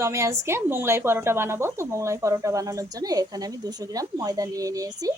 তো আমি আজকে মোংলাই পরোটা বানাবো। তো মোংলাই পরোটা বানানোর জন্য এখানে আমি দুশো গ্রাম ময়দা নিয়ে নিয়েছি।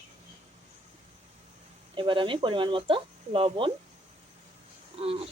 এবার আমি পরিমাণ মতো লবণ।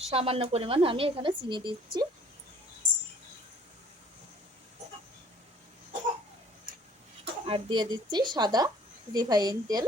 সামান্য পরিমাণ আমি এখানে চিনি দিচ্ছি। আর দিয়ে দিচ্ছি সাদা রিফাইন তেল।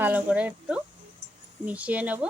ভালো করে একটু মিশিয়ে নেব।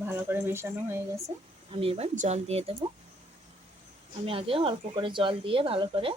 ভালো করে মেশানো হয়ে গেছে। আমি এবার জল দিয়ে দেব। আমি আগে অল্প করে জল দিয়ে ভালো করে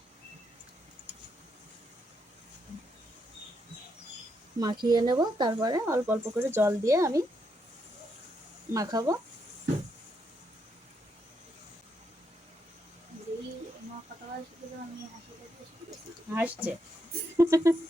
মাখিয়ে নেব। তারপরে অল্প অল্প করে জল দিয়ে আমি মাখাবো। হাসছে।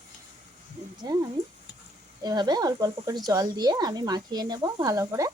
এভাবে অল্প অল্প করে জল দিয়ে আমি মাখিয়ে নেব ভালো করে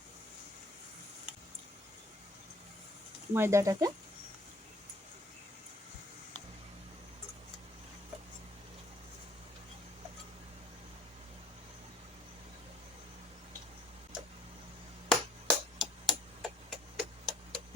ময়দাটাকে।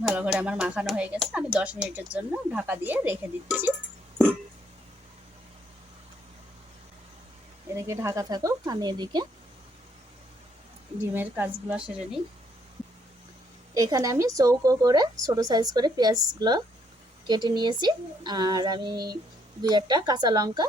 ভালো করে আমার মাখানো হয়ে গেছে। আমি দশ মিনিটের জন্য ঢাকা দিয়ে রেখে দিচ্ছি। এদিকে ঢাকা থাকুক, আমি এদিকে ডিমের কাজগুলো সেরে নিই। এখানে আমি চৌকো করে, ছোট সাইজ করে পেঁয়াজগুলো কেটে নিয়েছি, আর আমি দুই একটা কাঁচা লঙ্কা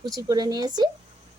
কুচি করে নিয়েছি।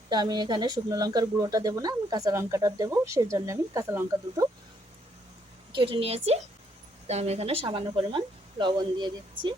তো আমি এখানে শুকনো লঙ্কার গুঁড়োটা দেবো না, আমি কাঁচা লঙ্কাটা দেবো সেই জন্য আমি কাঁচা লঙ্কা দুটো কেটে নিয়েছি। তো আমি এখানে সামান্য পরিমাণ লবণ দিয়ে দিচ্ছি।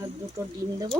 আর দুটো ডিম দেব।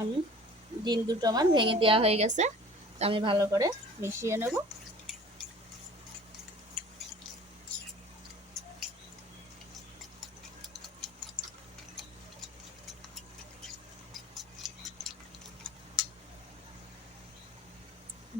আমি ডিম দুটো আমার ভেঙে দেওয়া হয়ে গেছে। আমি ভালো করে মিশিয়ে নেব।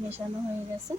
মেশানো হয়ে গেছে।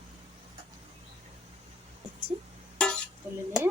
তুলে নিয়ে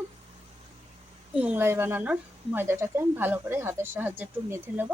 মোংলাই বানানোর ময়দাটাকে ভালো করে হাতের সাহায্যে একটু মেথে নেব।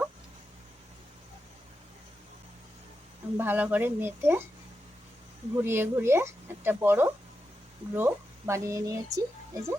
ভালো করে মেথে ঘুরিয়ে ঘুরিয়ে একটা বড় রো বানিয়ে নিয়েছি। এই যে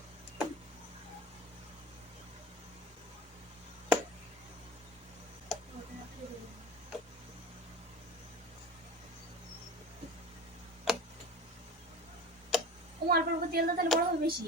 অল্প অল্প তেল দাও, তাহলে বড় হবে বেশি।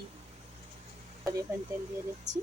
রিফাইন তেল দিয়ে দিচ্ছি।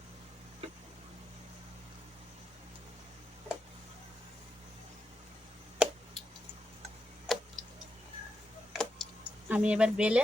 আমি এবার বেলে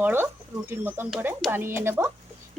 বড় রুটির মতন করে বানিয়ে নেব।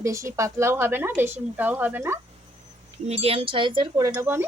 বেশি পাতলাও হবে না, বেশি মোটাও হবে না। মিডিয়াম সাইজের করে নেব আমি।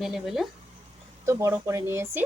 বেলে বেলে তো বড় করে নিয়েছি।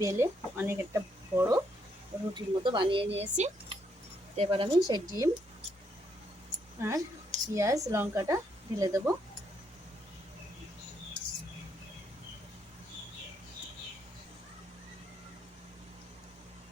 বেলে অনেক একটা বড় রুটির মতো বানিয়ে নিয়েছি। এবার আমি সেই ডিম আর পেঁয়াজ, লঙ্কাটা ঢেলে দেবো।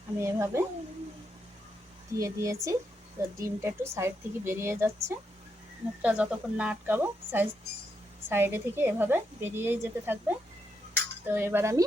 আমি এভাবে দিয়ে দিয়েছি। তো ডিমটা একটু সাইড থেকে বেরিয়ে যাচ্ছে। মুখটা যতক্ষণ না আটকাবো সাইজ সাইডে থেকে এভাবে বেরিয়েই যেতে থাকবে। তো এবার আমি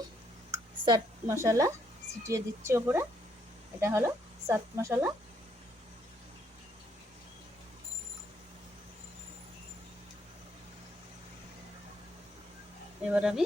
চাট মশলা ছিটিয়ে দিচ্ছি ওপরে। এটা হলো চাট মশলা। এবার আমি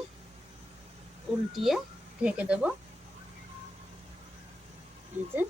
উল্টিয়ে ঢেকে দেব। এই যে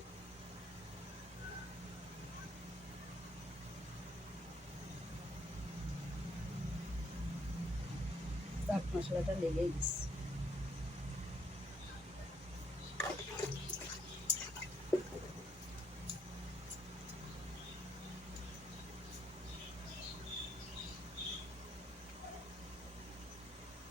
চাট মশলাটা লেগে গেছে।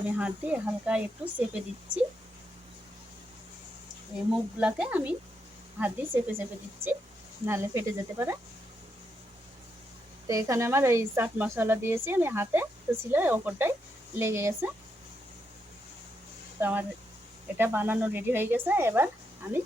আমি হাত দিয়ে হালকা একটু চেপে দিচ্ছি। এই মুখগুলাকে আমি হাত দিয়ে চেপে চেপে দিচ্ছি, নাহলে ফেটে যেতে পারে। তো এখানে আমার এই চাট মশলা দিয়েছি আমি হাতে, তো ছিল ওপরটাই লেগে গেছে। তো আমার এটা বানানো রেডি হয়ে গেছে, এবার আমি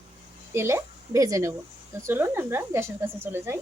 তেলে ভেজে নেব। তো চলুন আমরা গ্যাসের কাছে চলে যাই।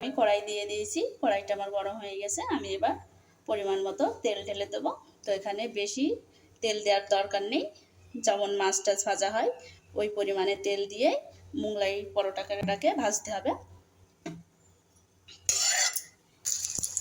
আমি কড়াই দিয়ে দিয়েছি, কড়াইটা আমার গরম হয়ে গেছে, আমি এবার পরিমাণ মতো তেল ঢেলে দেবো। তো এখানে বেশি তেল দেওয়ার দরকার নেই। যেমন মাছ টাছ ভাজা হয়, ওই পরিমাণে তেল দিয়ে মুগলাই পরোটাটাকে ভাজতে হবে।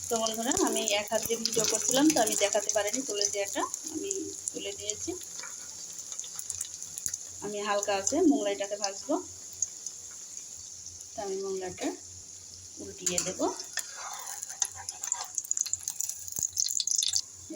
তো বন্ধুরা, আমি এক হাত দিয়ে ভিডিও করছিলাম, তো আমি দেখাতে পারিনি, তুলে দিয়েটা আমি তুলে দিয়েছি। আমি হালকা আছে মোগলাইটাকে ভাজবো। তো আমি মোগলাইটা উল্টিয়ে দেব।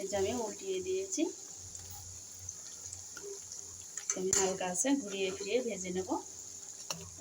এই যে আমি উল্টিয়ে দিয়েছি। আমি হালকা আছে, ঘুরিয়ে ফিরিয়ে ভেজে নেব।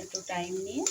একটু টাইম নিয়ে।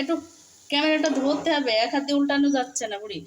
একটু ক্যামেরাটা ধরতে হবে, এক হাতে উল্টানো যাচ্ছে না, বুড়ি।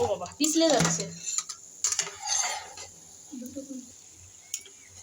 ও বাবা, পিছলে যাচ্ছে।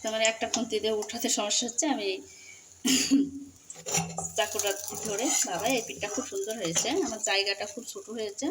তোমার একটা খুন্তি দিয়ে উঠাতে সমস্যা হচ্ছে, আমি চাকুটা ধরে, বাবা, এই পিঠটা খুব সুন্দর হয়েছে, আমার জায়গাটা খুব ছোট হয়েছে,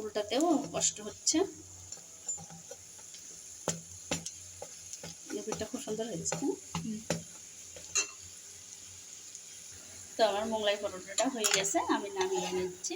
উল্টাতেও কষ্ট হচ্ছে। পিঠটা খুব সুন্দর হয়েছে হ্যাঁ? তো আমার মোগলাই পরোটাটা হয়ে গেছে, আমি নামিয়ে নিচ্ছি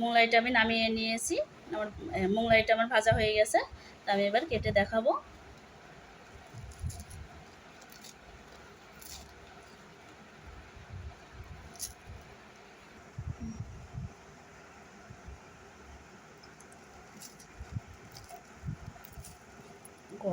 মোগলাইটা আমি নামিয়ে নিয়েছি, আমার মোগলাইটা আমার ভাজা হয়ে গেছে, তা আমি এবার কেটে দেখাবো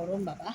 গরম, বাবা।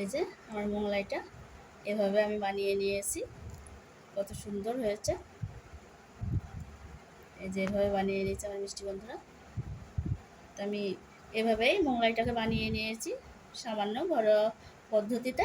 এই যে আমার মোগলাইটা এভাবে আমি বানিয়ে নিয়েছি। কত সুন্দর হয়েছে। এই যে এভাবে বানিয়ে নিয়েছি আমার মিষ্টি বন্ধুরা। তো আমি এভাবেই মোগলাইটাকে বানিয়ে নিয়েছি সামান্য ঘরোয়া পদ্ধতিতে।